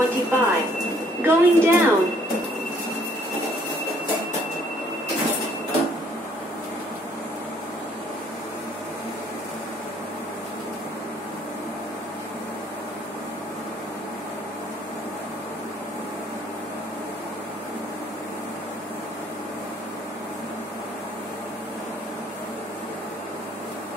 25. Going down.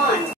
want.